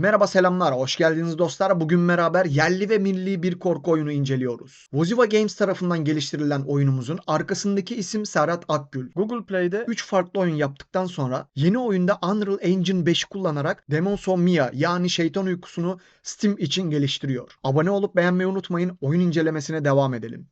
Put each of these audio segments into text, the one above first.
Merhaba selamlar, hoş geldiniz dostlar. Bugün beraber yerli ve milli bir korku oyunu inceliyoruz. Voziva Games tarafından geliştirilen oyunumuzun arkasındaki isim Serhat Akgül. Google Play'de 3 farklı oyun yaptıktan sonra yeni oyunda Unreal Engine 5'i kullanarak Demonsomnia yani şeytan uykusunu Steam için geliştiriyor. Abone olup beğenmeyi unutmayın. Oyun incelemesine devam edelim.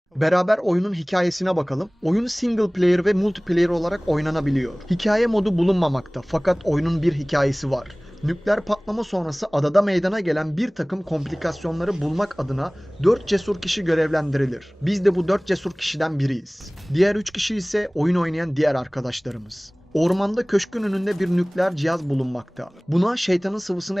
Beraber oyunun hikayesine bakalım. Oyun single player ve multiplayer olarak oynanabiliyor. Hikaye modu bulunmamakta fakat oyunun bir hikayesi var. Nükleer patlama sonrası adada meydana gelen bir takım komplikasyonları bulmak adına 4 cesur kişi görevlendirilir. Biz de bu 4 cesur kişiden biriyiz. Diğer 3 kişi ise oyun oynayan diğer arkadaşlarımız. Ormanda köşkün önünde bir nükleer cihaz bulunmakta. Buna şeytanın sıvısını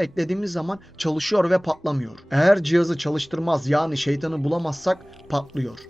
eklediğimiz zaman çalışıyor ve patlamıyor. Eğer cihazı çalıştırmaz yani şeytanı bulamazsak patlıyor.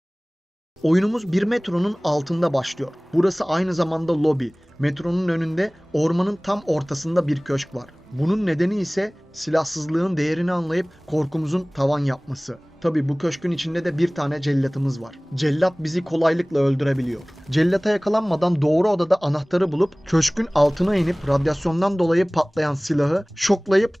Oyunumuz bir metronun altında başlıyor. Burası aynı zamanda lobi. Metronun önünde ormanın tam ortasında bir köşk var. Bunun nedeni ise silahsızlığın değerini anlayıp korkumuzun tavan yapması. Tabi bu köşkün içinde de bir tane cellatımız var. Cellat bizi kolaylıkla öldürebiliyor. Cellata yakalanmadan doğru odada anahtarı bulup köşkün altına inip radyasyondan dolayı patlayan silahı şoklayıp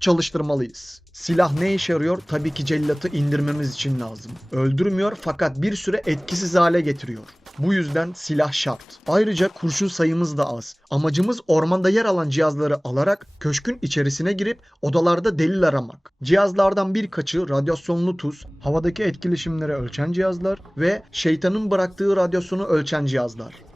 çalıştırmalıyız. Silah ne işe yarıyor? Tabii ki cellatı indirmemiz için lazım. Öldürmüyor fakat bir süre etkisiz hale getiriyor. Bu yüzden silah şart. Ayrıca kurşun sayımız da az. Amacımız ormanda yer alan cihazları alarak köşkün içerisine girip odalarda delil aramak. Cihazlardan birkaçı radyasyonlu tuz, havadaki etkileşimleri ölçen cihazlar ve şeytanın bıraktığı radyasyonu ölçen cihazlar.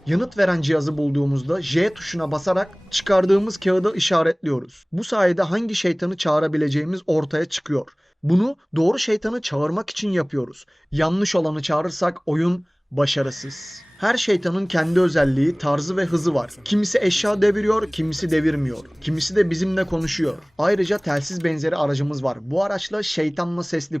Yanıt veren cihazı bulduğumuzda J tuşuna basarak çıkardığımız kağıdı işaretliyoruz. Bu sayede hangi şeytanı çağırabileceğimiz ortaya çıkıyor. Bunu doğru şeytanı çağırmak için yapıyoruz. Yanlış olanı çağırırsak oyun başarısız. Her şeytanın kendi özelliği, tarzı ve hızı var. Kimisi eşya deviriyor, kimisi devirmiyor. Kimisi de bizimle konuşuyor. Ayrıca telsiz benzeri aracımız var. Bu araçla şeytanla sesli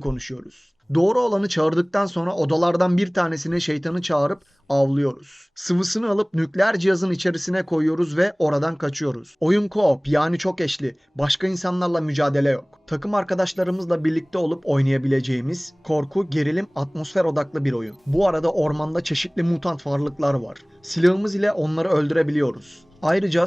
konuşuyoruz. Doğru olanı çağırdıktan sonra odalardan bir tanesine şeytanı çağırıp avlıyoruz. Sıvısını alıp nükleer cihazın içerisine koyuyoruz ve oradan kaçıyoruz. Oyun co-op yani çok eşli. Başka insanlarla mücadele yok. Takım arkadaşlarımızla birlikte olup oynayabileceğimiz korku, gerilim, atmosfer odaklı bir oyun. Bu arada ormanda çeşitli mutant varlıklar var. Silahımız ile onları öldürebiliyoruz. Ayrıca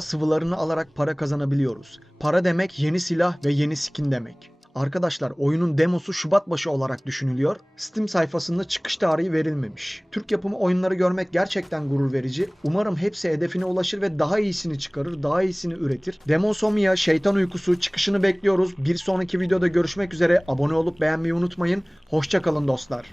sıvılarını alarak para kazanabiliyoruz. Para demek yeni silah ve yeni skin demek. Arkadaşlar oyunun demosu Şubat başı olarak düşünülüyor. Steam sayfasında çıkış tarihi verilmemiş. Türk yapımı oyunları görmek gerçekten gurur verici. Umarım hepsi hedefine ulaşır ve daha iyisini çıkarır, daha iyisini üretir. Demosomia, Şeytan Uykusu çıkışını bekliyoruz. Bir sonraki videoda görüşmek üzere. Abone olup beğenmeyi unutmayın. Hoşçakalın dostlar.